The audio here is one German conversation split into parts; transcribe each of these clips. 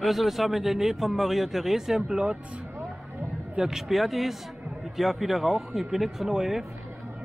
Also wir sind in der Nähe vom Maria-Theresien-Platz, der gesperrt ist. Ich darf wieder rauchen, ich bin nicht von ORF.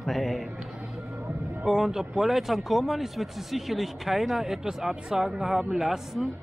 Nee. Und ein paar Leute sind gekommen, es wird sich sicherlich keiner etwas absagen haben lassen.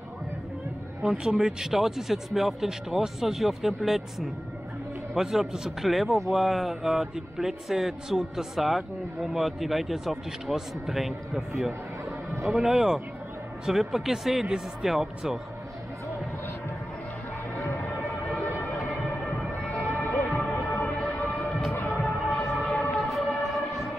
Und somit staut es jetzt mehr auf den Straßen als auf den Plätzen. Weiß nicht, ob das so clever war, äh, die Plätze zu untersagen, wo man die Leute jetzt auf die Straßen drängt dafür. Aber naja, so wird man gesehen, das ist die Hauptsache.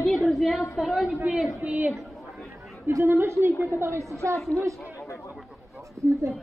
Дорогие друзья, сторонники и единомышленники, которые сейчас вышли, извините,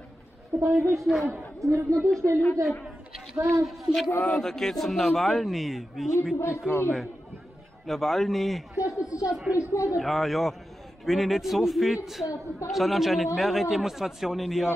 которые вышли, неравнодушные люди за свободу. Ah, da geht es um Nawalny, wie ich mitbekomme. Nawalny, Все, что сейчас происходит, ja, ja, ich bin ja nicht so fit, es sind anscheinend mehrere Demonstrationen hier.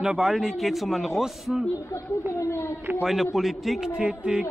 Nawalny geht um einen Russen, запугивание, war in der Politik tätig,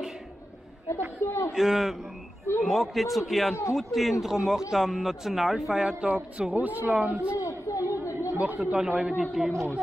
это все äh, mag nicht so gern Putin, darum macht er am Nationalfeiertag zu Russland, macht er dann auch über die Demos.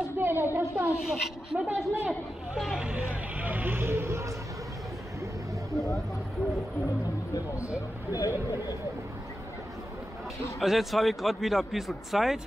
Also jetzt habe ich gerade wieder ein bisschen Zeit.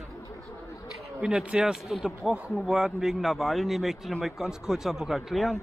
Bin jetzt erst unterbrochen worden wegen Nawalny, möchte ich noch mal ganz kurz einfach erklären.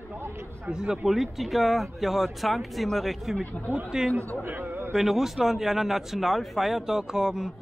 Das ist ein Politiker, der hat zankt immer recht viel mit dem Putin. Wenn Russland einen Nationalfeiertag haben,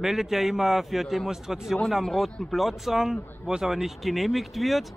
meldet er immer für Demonstrationen am Roten Platz an, was aber nicht genehmigt wird.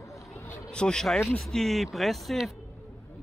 So schreiben es die Presse.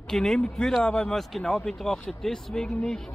Genehmigt wird er aber, wenn man es genau betrachtet, deswegen nicht,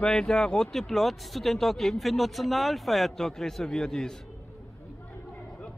weil der Rote Platz zu den Tag eben für den Nationalfeiertag reserviert ist.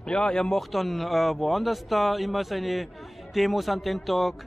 Ja, er macht dann äh, woanders da immer seine Demos an den Tag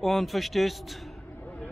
und verstößt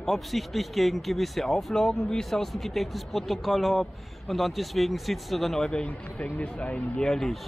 absichtlich gegen gewisse Auflagen, wie ich es aus dem Gedächtnisprotokoll habe. Und dann deswegen sitzt er dann aber im Gefängnis ein, jährlich.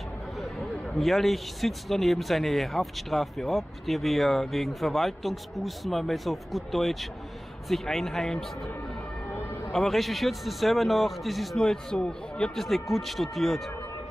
Jährlich sitzt dann eben seine Haftstrafe ab, die wir wegen Verwaltungsbußen, wenn man so auf gut Deutsch sich einheimst. Aber recherchiert das selber noch, das ist nur jetzt so, ich habe das nicht gut studiert,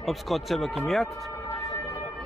hab's gerade selber gemerkt.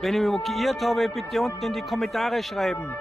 Wenn ich mich geirrt habe, bitte unten in die Kommentare schreiben.